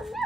no, no!